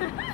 Ha ha!